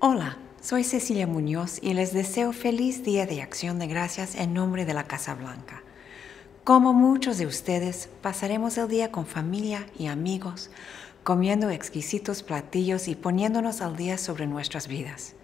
Hola, soy Cecilia Muñoz y les deseo feliz Día de Acción de Gracias en nombre de la Casa Blanca. Como muchos de ustedes, pasaremos el día con familia y amigos, comiendo exquisitos platillos y poniéndonos al día sobre nuestras vidas.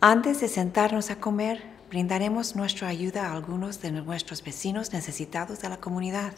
Antes de sentarnos a comer, brindaremos nuestra ayuda a algunos de nuestros vecinos necesitados de la comunidad.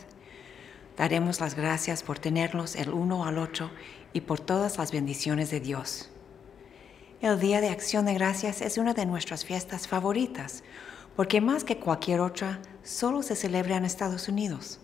Daremos las gracias por tenerlos el uno al otro y por todas las bendiciones de Dios. El Día de Acción de Gracias es una de nuestras fiestas favoritas, porque más que cualquier otra, solo se celebra en Estados Unidos.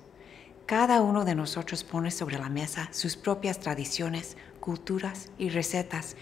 Cada uno de nosotros pone sobre la mesa sus propias tradiciones, culturas y recetas,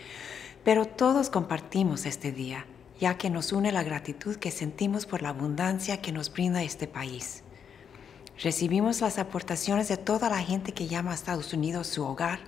pero todos compartimos este día, ya que nos une la gratitud que sentimos por la abundancia que nos brinda este país. Recibimos las aportaciones de toda la gente que llama a Estados Unidos su hogar,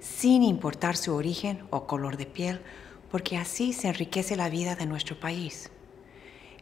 sin importar su origen o color de piel, porque así se enriquece la vida de nuestro país.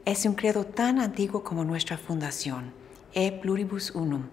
Es un credo tan antiguo como nuestra fundación, E Pluribus Unum,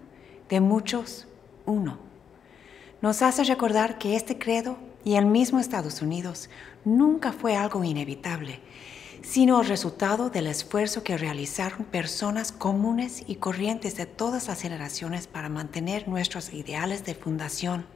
de muchos, uno. Nos hace recordar que este credo y el mismo Estados Unidos nunca fue algo inevitable, sino el resultado del esfuerzo que realizaron personas comunes y corrientes de todas las generaciones para mantener nuestros ideales de fundación,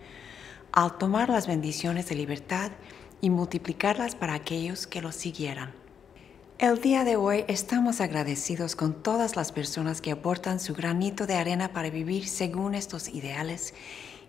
al tomar las bendiciones de libertad y multiplicarlas para aquellos que los siguieran. El día de hoy estamos agradecidos con todas las personas que aportan su granito de arena para vivir según estos ideales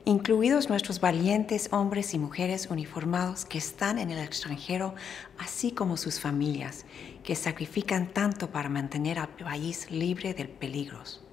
incluidos nuestros valientes hombres y mujeres uniformados que están en el extranjero, así como sus familias, que sacrifican tanto para mantener al país libre de peligros.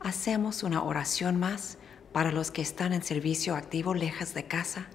Hacemos una oración más para los que están en servicio activo lejos de casa,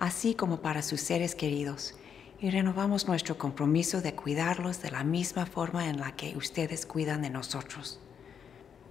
así como para sus seres queridos, y renovamos nuestro compromiso de cuidarlos de la misma forma en la que ustedes cuidan de nosotros.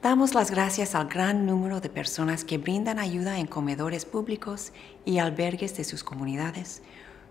Damos las gracias al gran número de personas que brindan ayuda en comedores públicos y albergues de sus comunidades,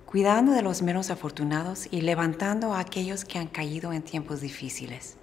cuidando de los menos afortunados y levantando a aquellos que han caído en tiempos difíciles.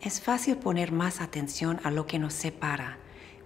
Es fácil poner más atención a lo que nos separa,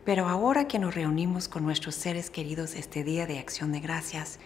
pero ahora que nos reunimos con nuestros seres queridos este día de acción de gracias,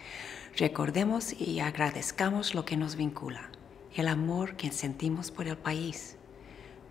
recordemos y agradezcamos lo que nos vincula, el amor que sentimos por el país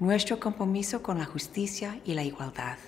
nuestro compromiso con la justicia y la igualdad,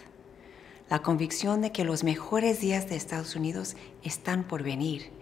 la convicción de que los mejores días de Estados Unidos están por venir,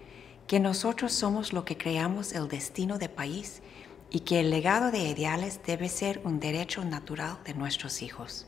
que nosotros somos lo que creamos el destino del país y que el legado de ideales debe ser un derecho natural de nuestros hijos.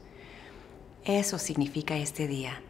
Eso significa este día.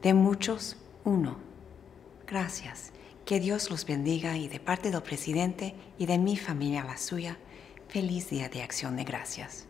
De muchos, uno. Gracias. Que Dios los bendiga y de parte del presidente y de mi familia la suya, feliz día de acción de gracias.